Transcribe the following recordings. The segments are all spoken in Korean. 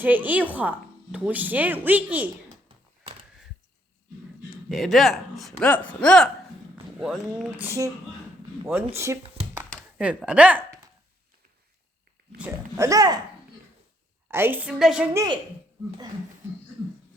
제2화 도시의 위기. 얘들아 서라 서라 원칙 원칙 을 받아. 자 받아. 알겠습니다 형님.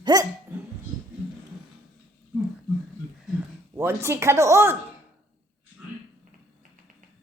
흥. 원칙 카드 온.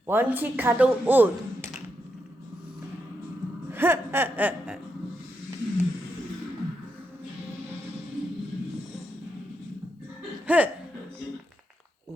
원칙 카드 온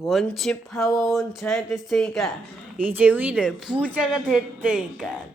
원치 파워온 잘 됐으니까 이제 우리는 부자가 됐다니까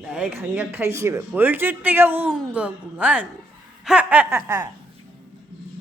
나의 강력한 힘을 보여줄 때가 온 거구만. 하하하하.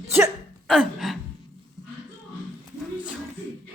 자, 아.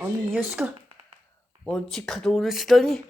아니 이 녀석아. 원치 카드 오를 쓰다니?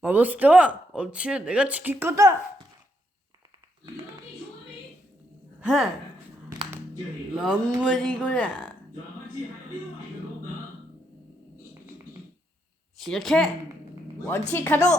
마법스터와 원치를 내가 지킬 거다. 하 런문이구나. 시작해. 원칙 카드 온.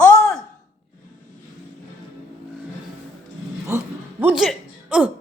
어, 뭔지. 어.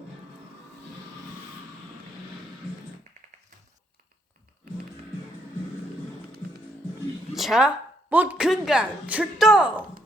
자, 못 큰강 출동.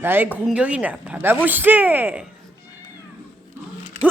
나의 공격이나. 받아보시지. 어,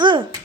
으,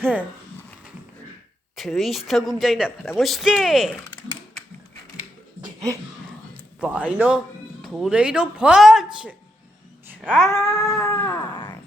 흥. 트위스터 공장이나 받아보시지. 예. 파이너 토네이도 펀치. 자.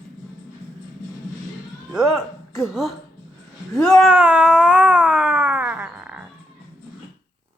으아! 으아! 으아!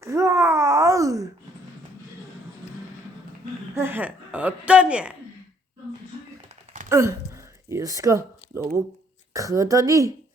으아! 어떠냐? 예스가 너무 크다니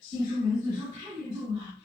新生人损伤太严重了。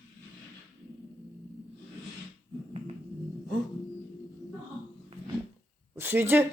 수지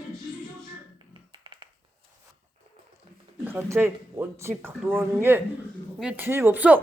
갑자기 원칙 가동하는 게 이게 틀림없어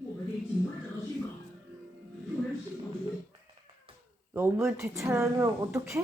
我们得尽快找到信号。不然是否 럼블 되찾으면 어떡해?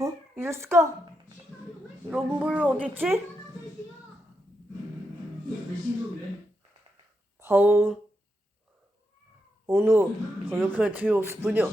어? 이랬을까? 럼블 어딨지? 바울 오늘 거룩한 죄 없으며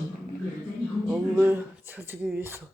영을 찾기 위해서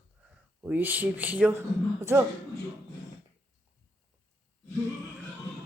우리 17년 하자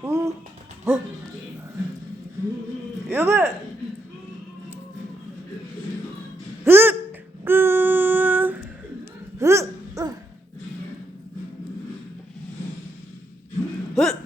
응? 어? 여러분 흑! 끄! 흑! 흑!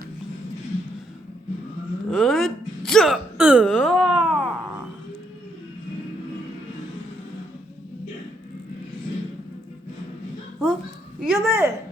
어? 위험해!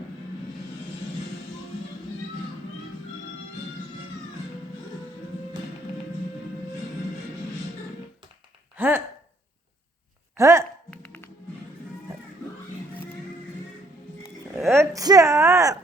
해! 해! 으차!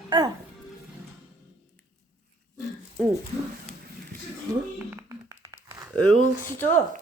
오. 에휴, 진짜.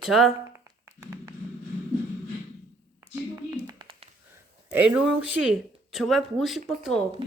자. 에롤 혹시 정말 보고 싶었어.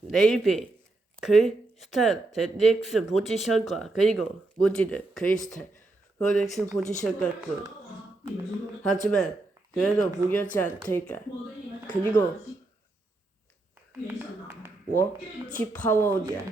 네이비, 크리스탄, 닉슨 포지션과 그리고 모지는 크리스탄, 닉슨 포지션 같고. 그. 하지만 그래도 무결지 않으니까. 그리고 워? 지파워냐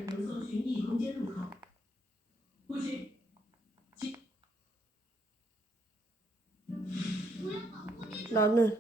나는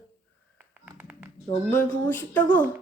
럼블 보고 싶다고.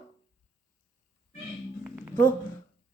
어?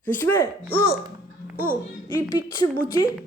조심해. 으. 어, 이 빛이 뭐지?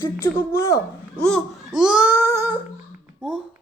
저, 저거 뭐야? 어, 우와! 어?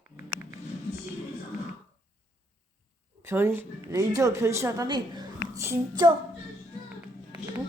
변, 레이저 변신하다니, 진짜? 어?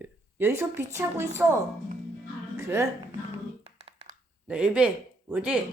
여- 여기서 빛이 하고 있어. 내 입에, 어디?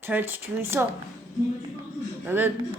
잘 지키고 있어. 나는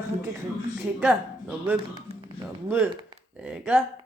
함께 갈 테니까 너물 너물 내가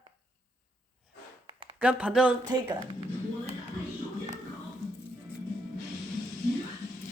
가 받아올 테니까.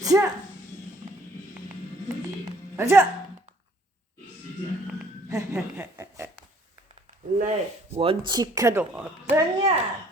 자, 가자. 내 원칙카도 어떠냐?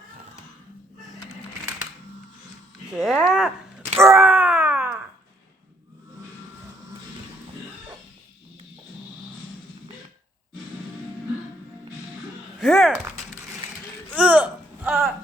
자, 으아! 흐! 으! 아!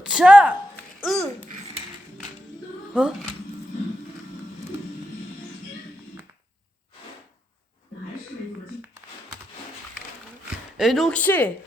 어차! 으! 어? 씨!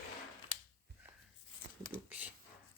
애독 씨.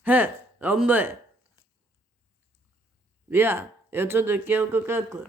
헤! 엄마! 미안, 여자들 깨울 것 같고.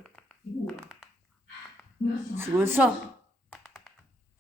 수고했어.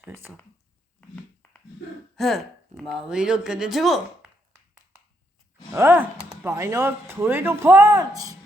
잘했어. 헤! 마음을 이렇게 내주고! 어? 파이널 토리도 펀치!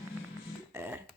에,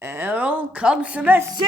에로 컴 스매시!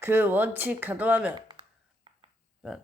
그 원칙 가동하면 어,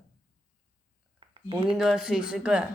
봉인도 할 수 있을 거야.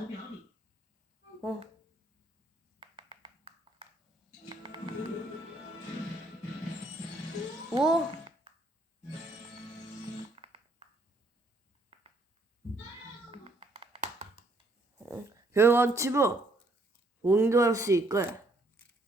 어? 오? 어, 그 원칙은 봉인도 할수 거야.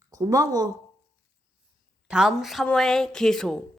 고마워. 다음 3화에 계속.